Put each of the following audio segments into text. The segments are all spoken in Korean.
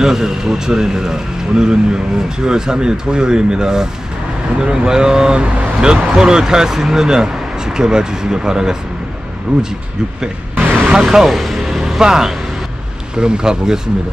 안녕하세요. 도철입니다. 오늘은요 10월 3일 토요일입니다. 오늘은 과연 몇 코를 탈 수 있느냐 지켜봐 주시길 바라겠습니다. 로직 600 카카오 빵! 그럼 가보겠습니다.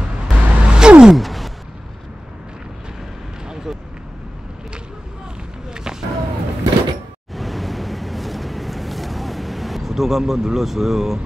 구독 한번 눌러줘요.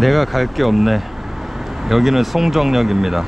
내가 갈 게 없네. 여기는 송정역입니다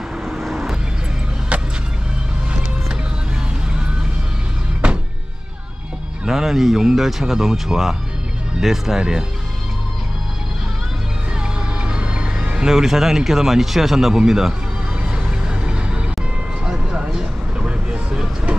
나는 이 용달차가 너무 좋아. 내 스타일이야. 근데 우리 사장님께서 많이 취하셨나 봅니다.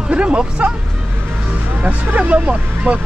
그럼 없어? 야, 술에 뭐, 뭐, 뭐,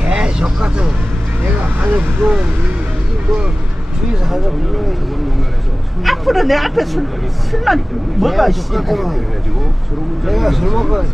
계속 가서 내가 하는 그거 이- 이거 주위에서 하는 그거 앞으로 내 앞에 술, 술만 뭐가 있어. 내가 술 먹고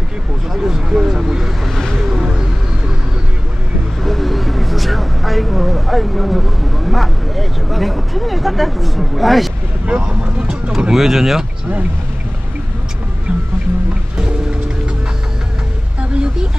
하는 아이고, 아이고. 마, 내가 분명히 갖다 줬어. 아이 우회전이요? WBS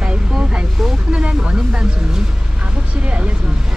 맑고 밝고 훈훈한 원음 방송이 9시를 알려드립니다.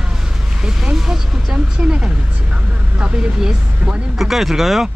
FM 89.7MHz WBS 원음 끝까지 들어가요?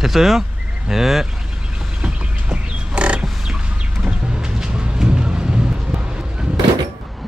됐어요? 예.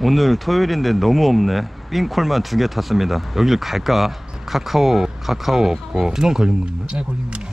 오늘 토요일인데 너무 없네. 삥콜만 두 개 탔습니다. 여길 갈까? 카카오, 카카오 없고. 시동 걸린 건가요? 네, 걸린 거예요.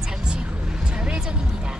잠시 후 좌회전입니다.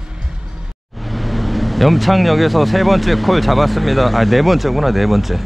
염창역에서 세 번째 콜 잡았습니다. 아, 네 번째구나, 네 번째.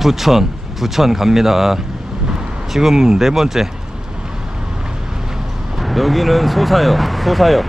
부천, 부천 갑니다. 지금 네 번째. 여기는 소사역, 소사역.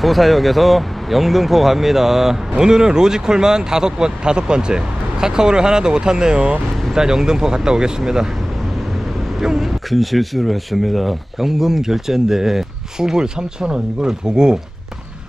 소사역에서 영등포 갑니다. 오늘은 로지콜만 다섯 번, 다섯 번째. 카카오를 하나도 못 탔네요. 일단 영등포 갔다 오겠습니다. 뿅. 큰 실수를 했습니다. 현금 결제인데 후불 3,000원 이걸 보고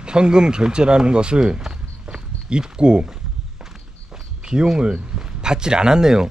현금 결제라는 것을 잊고 비용을 받질 않았네요.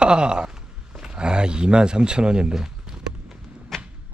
하. 아, 23,000원인데.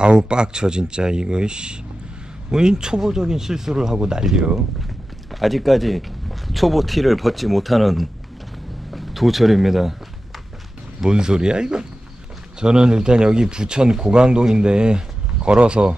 아우 빡쳐 진짜 이거 씨. 뭐이 초보적인 실수를 하고 난리요. 아직까지 초보 티를 벗지 못하는 도철입니다. 뭔 소리야 이거? 저는 일단 여기 부천 고강동인데 걸어서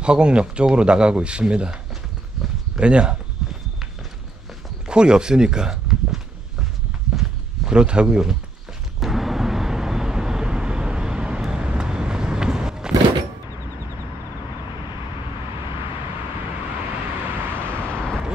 화곡역 쪽으로 나가고 있습니다. 왜냐? 콜이 없으니까. 그렇다고요.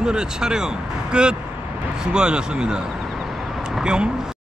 오늘의 촬영 끝. 수고하셨습니다. 뿅.